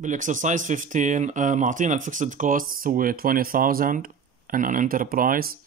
بالاكسرسايز 15 آه، معطينا الفيكسد كوست هو 20000 ان ان انتربرايز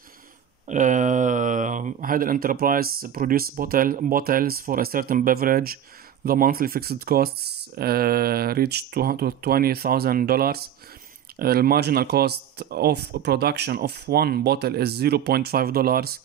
هذا الانتربرايز produce bottle bottles for a certain beverage the monthly fixed costs uh, reach to $20,000 the marginal cost of production of one bottle is 0.5 dollars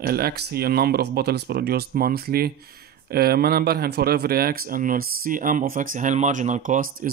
الاكس هي number of bottles produced monthly uh, ما نبرهن for every x انه السي ام of x هي المارجنال كوست is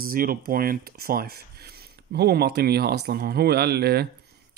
0.5 هو معطيني اياها اصلا هون هو قال لي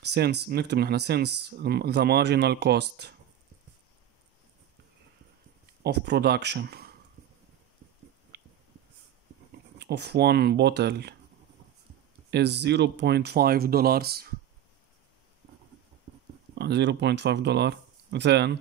since بنكتب نحن since the marginal cost of production of one bottle is 0.5 dollars 0.5 dollar then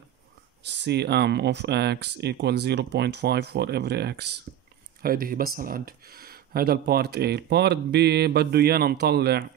cm of x equals 0.5 for every x هيدي هي بس هالقد هذا ال part A ال part B بده ايانا نطلع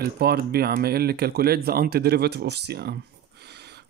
البارت B عم يقول لي calculate the antiderivative of cm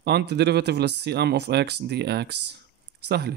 antiderivative لل cm of x dx سهلة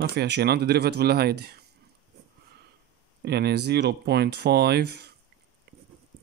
ما فيها شيء antiderivative لهيدي يعني 0.5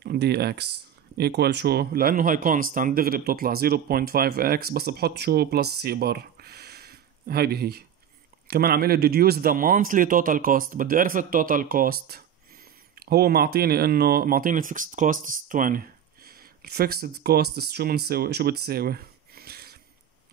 dx equal شو؟ لأنه هاي constant دغري بتطلع 0.5x بس بحط شو؟ plus C بر هيدي هي. كمان عم يقول deduce the monthly total cost. بدي أعرف ال total cost هو معطيني إنه معطيني ال fixed cost 20 ال fixed cost شو بنساوي شو بتساوي؟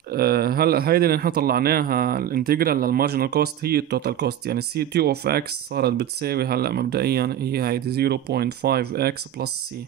أه هلا هيدي اللي نحن طلعناها ال integral لل marginal cost هي ال total cost يعني CT of x صارت بتساوي هلا مبدئيا هي هيدي 0.5 x plus C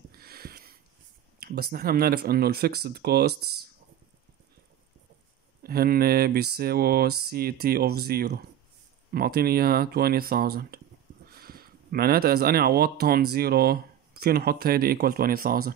بس نحن بنعرف إنه ال fixed cost هن بيساووا CT of zero معطيني إياها 20000 معناتها إذا أنا عوضت هون zero فيني أحط هيدي equal 20000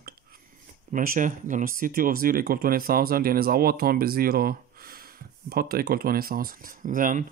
ماشي؟ لأنه CT of zero equal 20000 يعني إذا عوضت هون ب zero بحط ايكوال 20000 then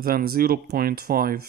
then 0.5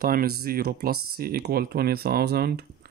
times 0 plus c equal 20000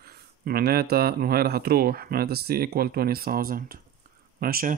معناتها انه هاي رح تروح معناتها c equal 20000 ماشي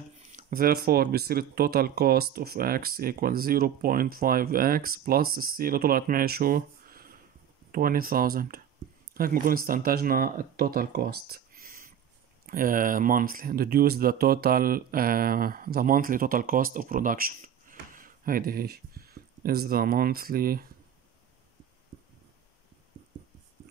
therefore بصير ال total cost of x equal 0.5x plus ال C اللي طلعت معي شو 20000 هيك بنكون استنتجنا ال total cost uh, monthly deduce the total uh, the monthly total cost of production هيدي هي is the monthly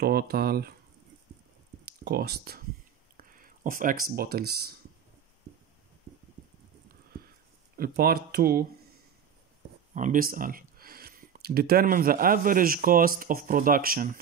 total cost of X bottles. البارت 2 عم بيسأل determine the average cost of production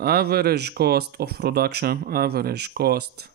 average cost of production average cost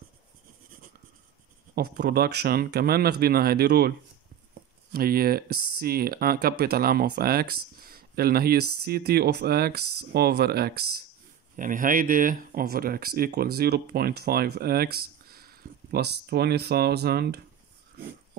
of production كمان ماخدينها هيدي رول هي C capital M of X قلنا هي C T of X over X يعني هيدي over x equal 0.5x plus 20,000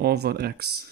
over x.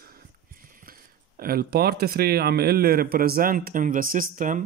البارت 3 عم يقول لي represent in the system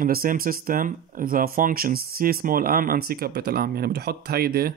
in the same system the functions c small m and c capital m. يعني بدي أحط هيدي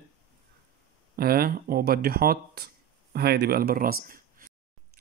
إيه؟ وبدي أحط هيدي بقلب الرسمة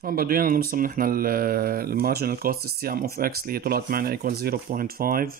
هون بده إيانا نرسم نحن ال marginal cost ال CM of x اللي هي طلعت معنا equal 0.5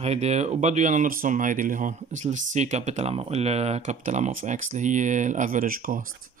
هيدي وبده ايانا نرسم هيدي اللي هون ال C capital M ال capital M of x اللي هي ال average cost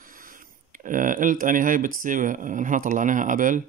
قلت أني هي بتساوي نحن طلعناها قبل.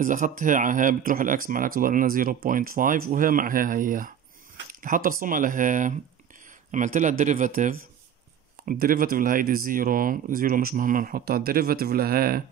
إذا أخذت هي على هي بتروح الاكس مع الاكس بضل لنا 0.5 وهي مع هي هي لحتى ارسمها لهي. عملت لها derivative ال derivative لهيدي zero zero مش مهم نحطها. ال derivative لهي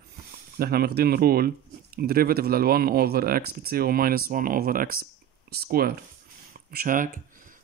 نحن ماخدين rule derivative لل 1 over x بتساوي minus 1 over x square مش هيك؟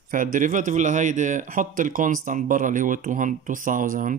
فال derivative لهيدي حط ال constant برا اللي هو 2000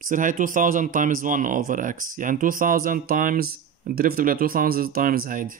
بصير هاي 2000 times 1 over x يعني 2000 times ال derivative ل 2000 times هيدي.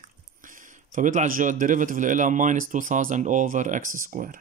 فبيطلع ال derivative لها minus 2000 over x square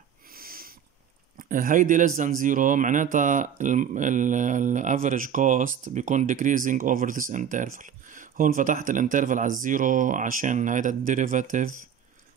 هيدي less than zero معناتها ال average cost بيكون decreasing over this interval. هون فتحت ال interval على ال zero عشان هيدا ال derivative.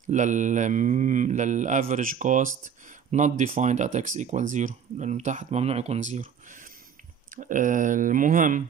لل لل average cost not defined at x equal 0 لأنه تحت ممنوع يكون 0 المهم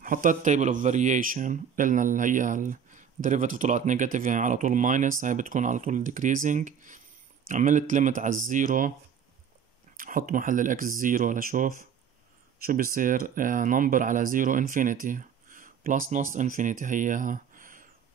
حطيت table of variation قلنا اللي هي derivative طلعت negative يعني على طول minus هاي بتكون على طول decreasing. عملت limit على ال zero حط محل ال x zero لشوف شو بيصير number على zero infinity plus نص infinity هيها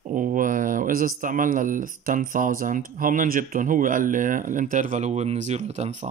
وإذا استعملنا ال 10000 هون بدنا نجيبتهم. هو قال لي ال interval هو من 0 ل 10000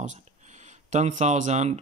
10000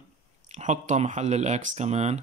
حطها محل ال x كمان.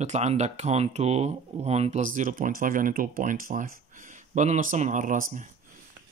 بيطلع عندك هون 2 وهون plus 0.5 يعني 2.5 بدنا نرسمهم على الرسمة.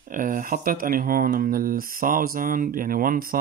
آه، حطيت اني هون من ال 1000 يعني 1000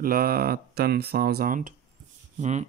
ل 10000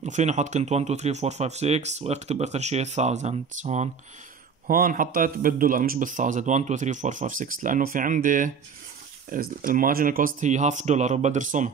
وفيني أحط كنت 1 2 3 4 5 6 وأكتب آخر شيء 1000 هون. هون حطيت بالدولار مش بال thousand 1 2 3 4 5 6 لأنه في عندي ال marginal cost هي half دولار وبدرسمها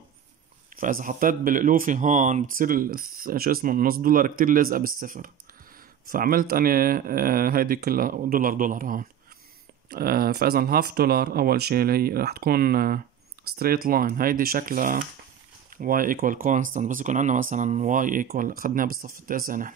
فإذا حطيت بالالوفي هون بتصير شو اسمه نص دولار كتير لازقه بالصفر. فعملت أنا آه، هيدي كلها دولار دولار هون. آه، فإذا ال half دولار أول شيء اللي هي رح تكون straight line هيدي شكلها y equal constant. بس يكون عندنا مثلا y equal اخذناها بالصف التاسع نحن.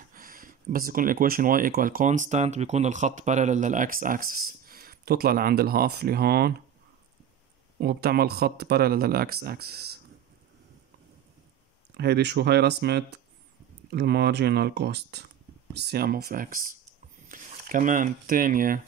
بس يكون ال equation y equal constant بيكون الخط parallel للاكس اكسس بتطلع لعند ال half اللي هون وبتعمل خط parallel للاكس اكسس هيدي شو؟ هاي رسمة ال marginal cost CM of x كمان التانية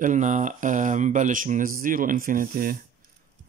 قلنا مبلش من ال zero infinity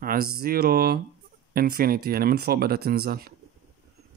على ال zero infinity يعني من فوق بدها تنزل.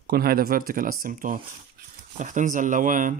يكون هيدا vertical asymptote رح تنزل لوين؟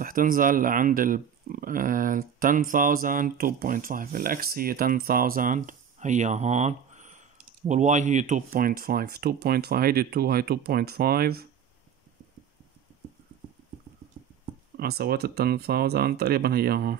رح تنزل لعند ال 10000 2.5 ال x هي 10000 هي هون. وال y هي 2.5 2.5 هيدي 2 هي 2.5 سويت ال 10000 تقريبا هي هون.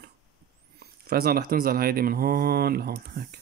فاذا رح تنزل هيدي من هون لهون هيك.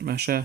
ماشي.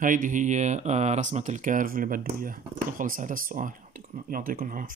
هيدي هي آه، رسمة الكيرف اللي بده إياه. وخلص هذا السؤال. يعطيكم يعطيكم العافية.